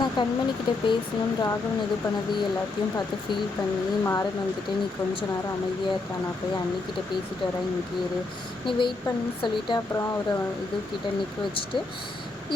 நான் கண்மணிக்கிட்ட பேசணும் ராகவன் இது பண்ணது. எல்லாத்தையும் பார்த்து ஃபீல் பண்ணி மாறன் வந்துட்டு நீ கொஞ்ச நேரம் அமைதியாக இருக்கா? நான் போய் அன்னிக்கிட்ட பேசிட்டு வரேன் இங்கே இரு. நீ வெயிட் பண்ணுன்னு சொல்லிவிட்டு அப்புறம் அவரை இது கிட்ட நிற்க வச்சுட்டு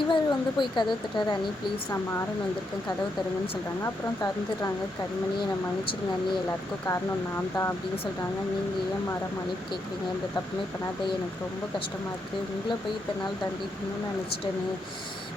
இவர் வந்து போய் கதவு தட்டார் அண்ணி ப்ளீஸ் நான் மாறன் வந்திருக்கேன் கதவு தருங்கன்னு சொல்கிறாங்க அப்புறம் திறந்துடுறாங்க கண்மணி என்னை மன்னிச்சிடுங்க அண்ணி. எல்லாருக்கும் காரணம் நான் தான் அப்படின்னு சொல்கிறாங்க நீங்கள் ஏன் மாற மன்னிப்பு கேட்குறீங்க இந்த தப்புமே பண்ணாத. எனக்கு ரொம்ப கஷ்டமாக இருக்குது உங்களை போய் இத்தனை நாள் தண்டிக்கணும்னு நினச்சிட்டேன்னு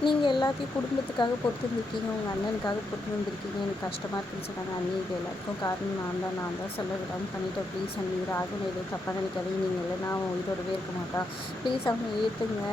நீங்கள் எல்லாத்தையும் குடும்பத்துக்காக பொறுத்து வந்திருக்கீங்க. உங்கள் அண்ணனுக்காக பொறுத்து வந்திருக்கீங்க. எனக்கு கஷ்டமாக இருக்குன்னு சொன்னாங்க. அண்ணி இது எல்லாருக்கும் காரணம் நான் தான். நான் தான் சொல்ல விடாமல் பண்ணிட்டேன். ப்ளீஸ் அண்ணி ராகவன் எதுவும் தப்பாக நினைக்காதீங்க. நீங்கள் இல்லைனா அவன் உயிரோடவே இருக்க மாட்டான் ப்ளீஸ் அவங்க ஏற்றுங்க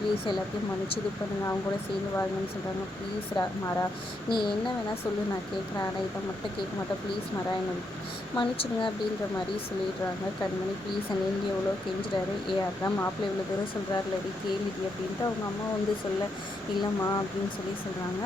ப்ளீஸ் எல்லாத்தையும் மன்னிச்சு இது பண்ணுங்கள் அவங்க கூட சேர்ந்து வாங்கன்னு சொல்கிறாங்க ப்ளீஸ் ரா மாறா. நீ என்ன வேணால் சொல்லு. நான் கேட்குறேன் ஆனால் இதை மட்டும் கேட்க மாட்டேன். ப்ளீஸ் மாறா என்னை மன்னிச்சுடுங்க அப்படின்ற மாதிரி சொல்லிடுறாங்க கண்மணி. ப்ளீஸ் அண்ணி எவ்வளோ கெஞ்சுறாரு. ஏ அதான் மாப்பிள்ளை இவ்வளோ தூரம் சொல்கிறாருலடி கேள்வி அப்படின்ட்டு அவங்க அம்மா வந்து சொல்ல இல்லைம்மா அப்படின்னு சொல்லி சொல்கிறாங்க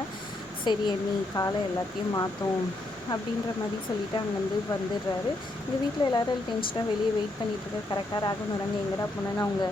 சரி நீ காலை எல்லாத்தையும் மாற்றும் அப்படின்ற மாதிரி சொல்லிவிட்டு அங்கேருந்து வந்துடுறாரு. எங்கள் வீட்டில் எல்லோரும் டென்ஷனாக வெளியே வெயிட் பண்ணிகிட்டு இருக்க. கரெக்டாக ராகம் வராங்க எங்கடா போனேன்னு அவங்க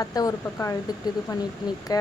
அத்தை ஒரு பக்கம் அழுதுட்டு இது பண்ணிட்டு நிற்க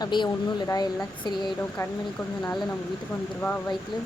அப்படியே ஒன்றும் இல்லைடா எல்லாம் சரியாயிடும். கண்மணி கொஞ்சம் நாளில் நம்ம வீட்டுக்கு வந்துடுவா வயிற்றுல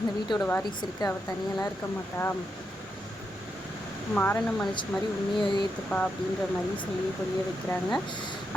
அந்த வீட்டோட வாரிசு இருக்குது அவள் தனியெல்லாம் இருக்க மாட்டா. மாறன மனுஷ மாதிரி உண்மையை ஏற்றுப்பா அப்படின்ற மாதிரி சொல்லி புரிய வைக்கிறாங்க.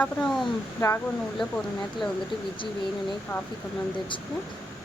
அப்புறம் ராகவன் உள்ளே போகிற நேரத்தில் வந்துட்டு விஜய் வேணும்னே காஃபி கொண்டு வந்துச்சுன்னு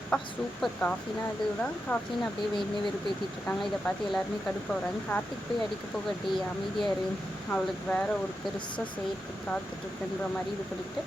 அப்பா சூப்பர் காஃபினா இதுதான் காஃபின்னு அப்படியே வேணுமே வெறுப்பேற்றிட்டு இருக்காங்க. இதை பார்த்து எல்லாருமே கடுப்பாக வராங்க. கார்த்திக் போய் அடிக்க போக டே அமைதியாக இரு. அவளுக்கு வேறு ஒரு பெருசாக சேர்த்து காத்துட்ருக்குன்ற மாதிரி இது பண்ணிக்கிட்டு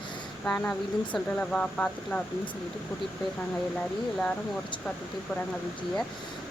வேணாம் வீடுன்னு சொல்கிறல வா பார்த்துக்கலாம் அப்படின்னு சொல்லிட்டு கூட்டிகிட்டு போயிடுறாங்க எல்லாரையும். எல்லாரும் உடச்சி பார்த்துட்டே போகிறாங்க விஜயை.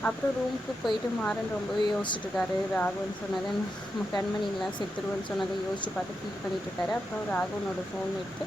அப்புறம் ரூமுக்கு போயிட்டு மாறன் ரொம்பவே யோசிச்சுட்டு இருக்காரு. ராகவன் சொன்னதை நம்ம கண்மணிங்களாம் செத்துருவோன்னு சொன்னதை யோசிச்சு பார்த்து ஃபீல் பண்ணிட்டு இருக்காரு. அப்புறம் ராகவனோட ஃபோன் எடுத்து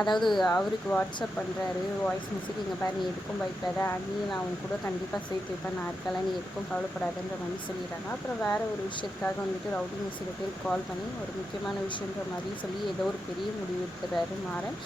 அதாவது அவருக்கு வாட்ஸ்அப் பண்ணுறாரு வாய்ஸ் மெசேஜ் இங்கே பாரு நீ எதுக்கும் பயப்படாத அண்ணி நான் அவங்க கூட கண்டிப்பாக சேர்த்து வைப்பேன் நான் இருக்கல நீ எதுக்கும் கவலைப்படாதுன்ற மாதிரி சொல்லிடுறாங்க. அப்புறம் வேறு ஒரு விஷயத்துக்காக வந்துட்டு ரவுடிங் சில கால் பண்ணி ஒரு முக்கியமான விஷயன்ற மாதிரி சொல்லி ஏதோ ஒரு பெரிய முடிவு எடுத்துறாரு மாறன்.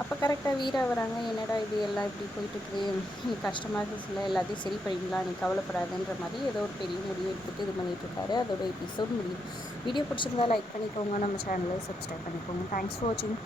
அப்போ கரெக்டாக வீரா வராங்க என்னடா இது எல்லாம் இப்படி போயிட்டுருக்குது? நீ கஷ்டமாக இருக்கு சொல்ல எல்லாத்தையும் சரி பண்ணிக்கலாம் நீ கவலைப்படாதுன்ற மாதிரி ஏதோ ஒரு பெரிய முடிவு எடுத்துகிட்டு இது பண்ணிகிட்ருக்காரு அதோட எபிசோட் முடியும். வீடியோ பிடிச்சிருந்தா லைக் பண்ணிக்கோங்க நம்ம சேனலை சப்ஸ்கிரைப் பண்ணிக்கோங்க. தேங்க்ஸ் ஃபார் வாட்சிங்